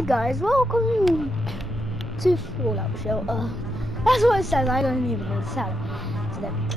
Hi guys, welcome to Fallout Shelter. That's what it says, I don't even know the sound to them.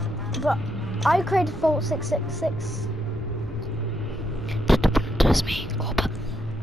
But I created Fallout 666. That's me.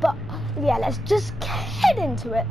But yeah, let's just head into it.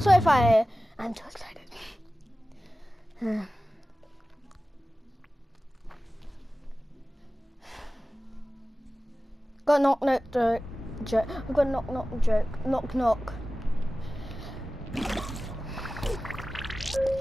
So if I I'm too excited. Uh, Got knock knock joke. Joke. I've got a knock knock joke. Knock knock.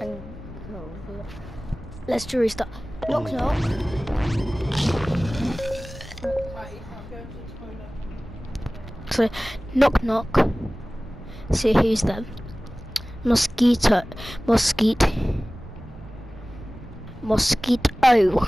And oh, no, let's do restart. Knock hmm. knock. So, knock knock. See who's there. Mosquito. Mosquito. Mosquito.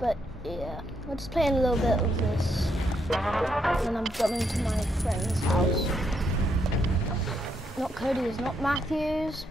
But yeah, we're just playing a little bit of this. And I'm jumping to my friend's house. Not Cody's, not Matthew's.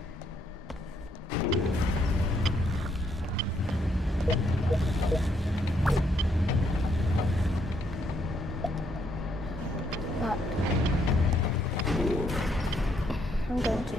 But I'm going to.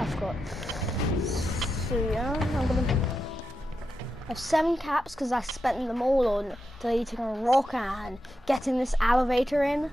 I've got. So yeah, I'm gonna. I have seven caps because I spent them all on deleting a rock and getting this elevator in.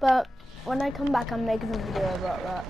But when I come back, I'm making a video about that.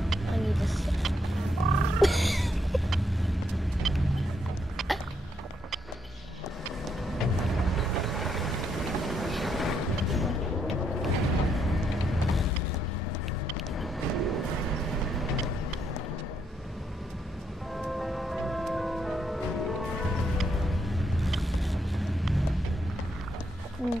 Mm,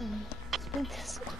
mm. Speak this one.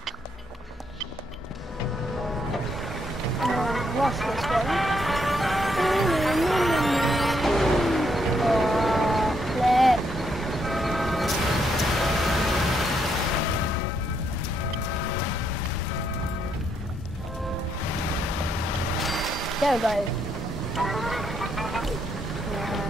There we go. Yeah.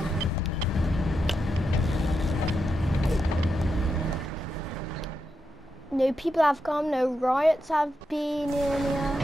No people have come, no riots have been in here.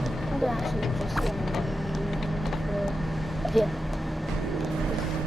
Here.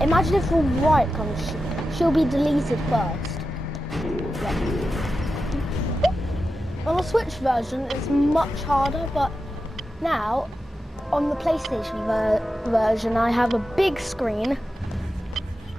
Imagine if a riot comes, sh- she'll be deleted first. Yeah. On the Switch version, it's much harder, but now on the PlayStation ver- version, I have a big screen,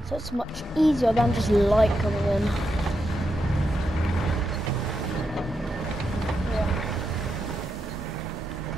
so it's much easier than just light coming in.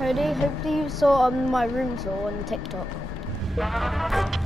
Cody, hopefully you saw on my room tour on TikTok. I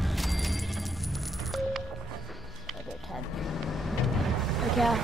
10. Okay.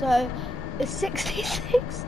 So, it's 66.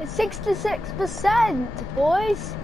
It's 66%, boys.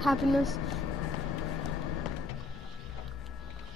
Happiness.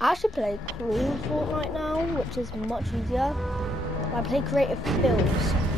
I should play cruel Fortnite now, which is much easier. I play creative fields.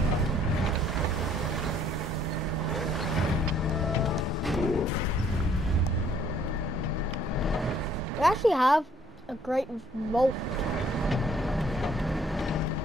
Actually have a great vault.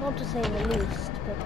Not to say the least, but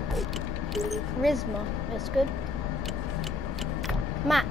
charisma is good. Map.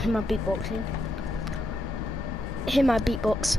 Hear my beatboxing. Hear my beatbox.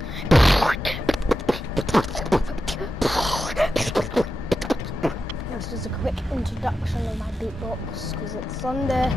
That's just a quick introduction of my beatbox because it's Sunday.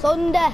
Sunday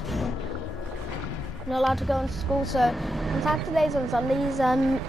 not allowed to go into school. So on Saturdays and Sundays um,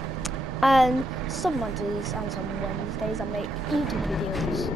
and some Mondays and some Wednesdays I make YouTube videos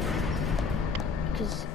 because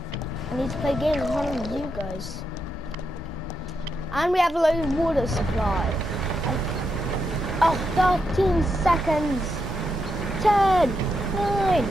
I need to play games in front of you guys. And we have a low water supply. Oh, 13 seconds. 10, 9,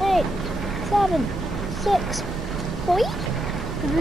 8, 7, 6, 5, 3,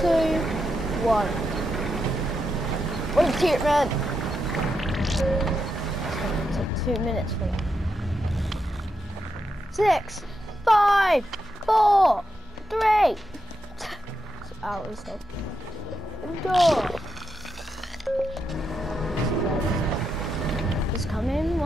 2, 1. Where's the ticket, man? Two minutes for that. Six, five, four, three. It's hours though. Door. It's coming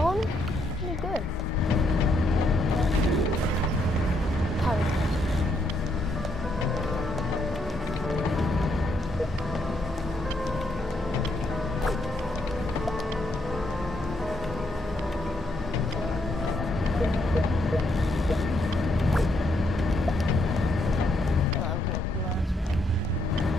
You're good.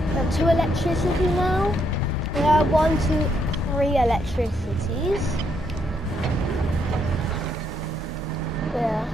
We have two electricity now. We have one, two, three electricities. Yeah.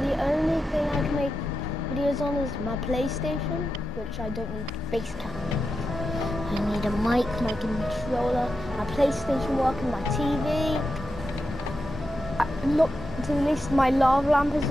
The only thing I can make videos on is my PlayStation, which I don't need face cam. I need a mic, my controller, my PlayStation working, my TV. Not to the least, my lava lamp is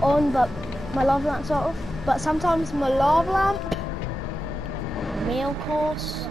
on, but my lava lamp's off. But sometimes my lava lamp meal course.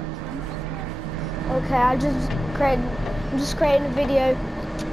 Okay, I just created. I'm just creating a video.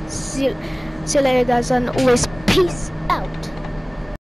See, see you later, guys, and always peace out.